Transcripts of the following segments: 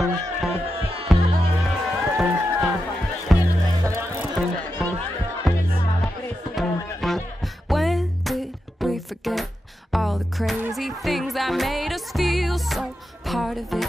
When did we forget all the crazy things that made us feel so part of it?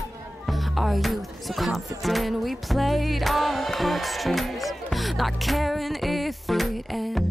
Our youth, so confident, we played our heartstrings, not caring if it ends.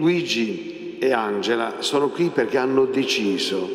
Luigi e Angela sono qui perché hanno deciso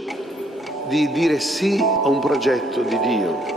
di dire sì a un progetto di Dio.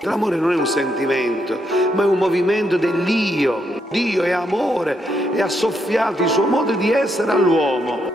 L'amore non è un sentimento, ma è un movimento dell'io. Dio è amore e ha soffiato il suo modo di essere all'uomo.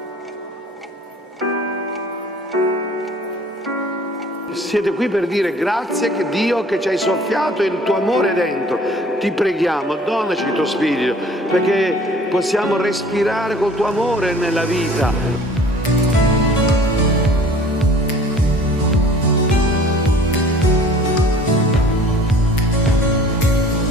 Siete qui per dire grazie che Dio che ci hai soffiato il tuo amore dentro. Ti preghiamo, donaci il tuo spirito, perché possiamo respirare col tuo amore nella vita.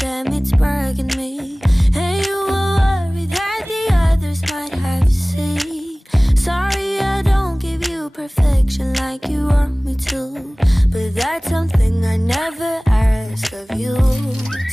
Damn it's bugging me. And you were worried that the others might have seen. Sorry, I don't give you perfection like you want me to. But that's something I never ask of you.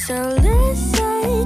So listen,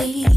see.